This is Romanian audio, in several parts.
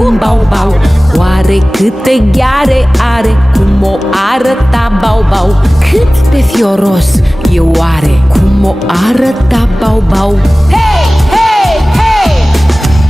Cu bau-bau Oare câte gheare are? Cum o arăta bau-bau Cât de fioros e oare? Cum o arăta bau-bau Hei, hei, hei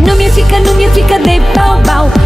Nu mi-e frică, nu mi-e frică de bau-bau